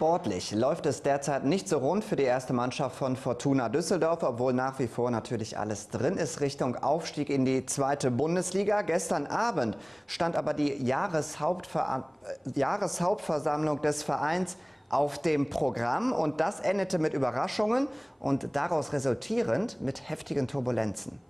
Sportlich läuft es derzeit nicht so rund für die erste Mannschaft von Fortuna Düsseldorf, obwohl nach wie vor natürlich alles drin ist Richtung Aufstieg in die zweite Bundesliga. Gestern Abend stand aber die Jahreshauptver äh, Jahreshauptversammlung des Vereins auf dem Programm und das endete mit Überraschungen und daraus resultierend mit heftigen Turbulenzen.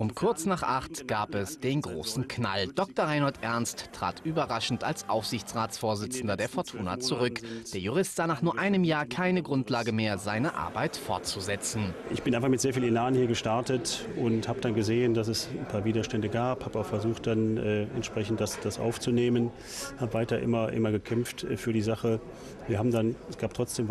Um kurz nach acht gab es den großen Knall. Dr. Reinhold Ernst trat überraschend als Aufsichtsratsvorsitzender der Fortuna zurück. Der Jurist sah nach nur einem Jahr keine Grundlage mehr, seine Arbeit fortzusetzen. Ich bin einfach mit sehr viel Elan hier gestartet und habe dann gesehen, dass es ein paar Widerstände gab, habe auch versucht, dann äh, entsprechend das, das aufzunehmen, habe weiter immer, immer gekämpft äh, für die Sache. Wir haben dann, es gab trotzdem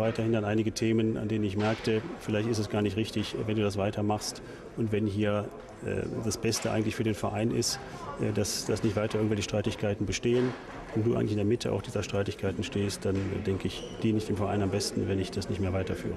weiterhin dann einige Themen, an denen ich merkte, vielleicht ist es gar nicht richtig, wenn du das weitermachst und wenn hier äh, das Beste eigentlich für den Verein ist, äh, dass, dass nicht weiter irgendwelche Streitigkeiten bestehen und du eigentlich in der Mitte auch dieser Streitigkeiten stehst, dann äh, denke ich, diene ich dem Verein am besten, wenn ich das nicht mehr weiterführe.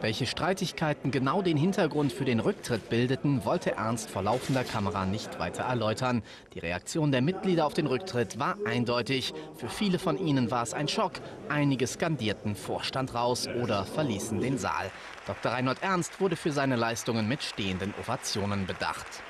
Welche Streitigkeiten genau den Hintergrund für den Rücktritt bildeten, wollte Ernst vor laufender Kamera nicht weiter erläutern. Die Reaktion der Mitglieder auf den Rücktritt war eindeutig. Für viele von ihnen war es ein Schock. Einige skandierten Vorstand raus oder verließen den Saal. Dr. Reinhold Ernst wurde für seine Leistungen mit stehenden Ovationen bedacht.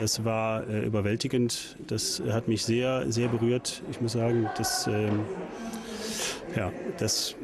Es war äh, überwältigend. Das hat mich sehr, sehr berührt. Ich muss sagen, das, äh, ja, das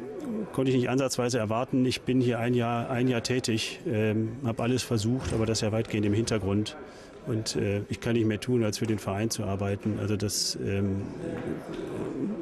konnte ich nicht ansatzweise erwarten. Ich bin hier ein Jahr, ein Jahr tätig, ähm, habe alles versucht, aber das ja weitgehend im Hintergrund. Und äh, ich kann nicht mehr tun, als für den Verein zu arbeiten. Also das ähm,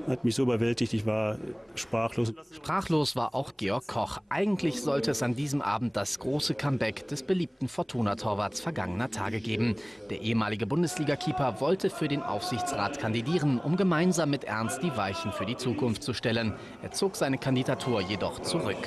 hat mich so überwältigt, ich war sprachlos. Sprachlos war auch Georg Koch. Eigentlich sollte es an diesem Abend das große Comeback des beliebten Fortuna-Torwarts vergangener Tage geben. Der ehemalige Bundesliga-Keeper wollte für den Aufsichtsrat kandidieren, um gemeinsam mit Ernst die Weichen für die Zukunft zu stellen. Er zog seine Kandidatur jedoch zurück.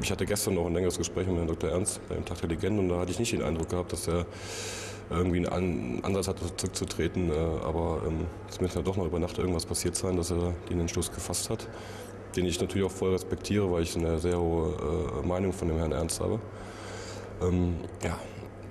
Ich hatte gestern noch ein längeres Gespräch mit Herrn Dr. Ernst beim Tag der Legende und da hatte ich nicht den Eindruck gehabt, dass er irgendwie einen Ansatz hatte, zurückzutreten. Äh, aber ähm, es müsste ja doch noch über Nacht irgendwas passiert sein, dass er den Entschluss gefasst hat, den ich natürlich auch voll respektiere, weil ich eine sehr hohe äh, Meinung von dem Herrn Ernst habe. Ähm, ja,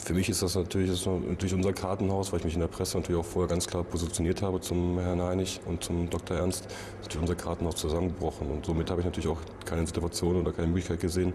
für mich ist das natürlich, ist natürlich unser Kartenhaus, weil ich mich in der Presse natürlich auch vorher ganz klar positioniert habe zum Herrn Heinig und zum Dr. Ernst. Ist natürlich unser Kartenhaus zusammengebrochen und somit habe ich natürlich auch keine Situation oder keine Möglichkeit gesehen,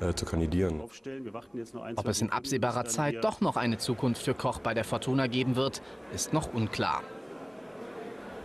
äh, zu kandidieren. Ob es in absehbarer Zeit doch noch eine Zukunft für Koch bei der Fortuna geben wird, ist noch unklar.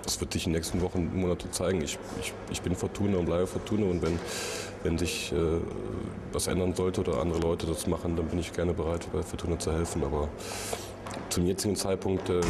Das wird sich in den nächsten Wochen, Monate zeigen. Ich, ich, ich bin Fortuna und bleibe Fortuna und wenn, wenn sich äh, was ändern sollte oder andere Leute das machen, dann bin ich gerne bereit, bei Fortuna zu helfen. Aber zum jetzigen Zeitpunkt äh,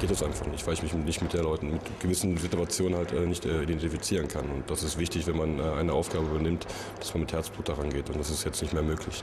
geht es einfach nicht, weil ich mich nicht mit der Leuten, mit gewissen Situationen halt äh, nicht äh, identifizieren kann. Und das ist wichtig, wenn man äh, eine Aufgabe übernimmt, dass man mit Herzblut daran geht. Und das ist jetzt nicht mehr möglich.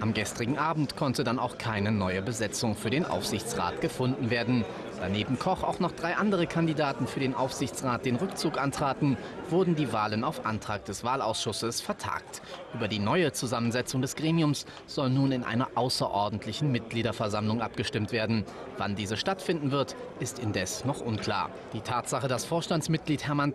Am gestrigen Abend konnte dann auch keine neue Besetzung für den Aufsichtsrat gefunden werden. Da neben Koch auch noch drei andere Kandidaten für den Aufsichtsrat den Rückzug antraten, wurden die Wahlen auf Antrag des Wahlausschusses vertagt. Über die neue Zusammensetzung des Gremiums soll nun in einer außerordentlichen Mitgliederversammlung abgestimmt werden. Wann diese stattfinden wird, ist indes noch unklar. Die Tatsache, dass Vorstandsmitglied Hermann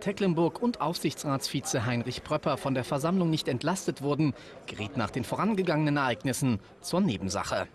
Tecklenburg und Aufsichtsratsvize Heinrich Pröpper von der Versammlung nicht entlastet wurden, geriet nach den vorangegangenen Ereignissen zur Nebensache.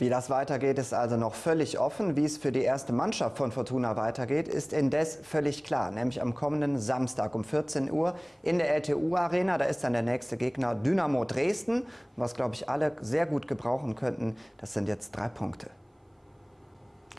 Wie das weitergeht, ist also noch völlig offen. Wie es für die erste Mannschaft von Fortuna weitergeht, ist indes völlig klar. Nämlich am kommenden Samstag um 14 Uhr in der RTU-Arena. Da ist dann der nächste Gegner Dynamo Dresden. Was, glaube ich, alle sehr gut gebrauchen könnten, das sind jetzt drei Punkte.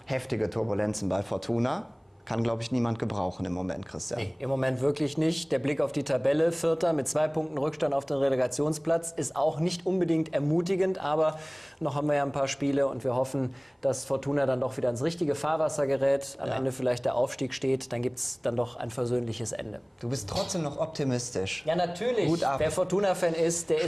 Heftige Turbulenzen bei Fortuna kann, glaube ich, niemand gebrauchen im Moment, Christian. Nee, im Moment wirklich nicht. Der Blick auf die Tabelle, Vierter mit zwei Punkten Rückstand auf den Relegationsplatz, ist auch nicht unbedingt ermutigend, aber noch haben wir ja ein paar Spiele und wir hoffen, dass Fortuna dann doch wieder ins richtige Fahrwasser gerät, am ja. Ende vielleicht der Aufstieg steht, dann gibt es dann doch ein versöhnliches Ende. Du bist trotzdem noch optimistisch. Ja, natürlich. Gut ab. Wer Fortuna-Fan ist, der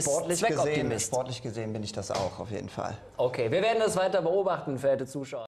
sportlich ist Zweckoptimist. Gesehen, sportlich gesehen bin ich das auch, auf jeden Fall. Okay, wir werden das weiter beobachten, verehrte Zuschauer.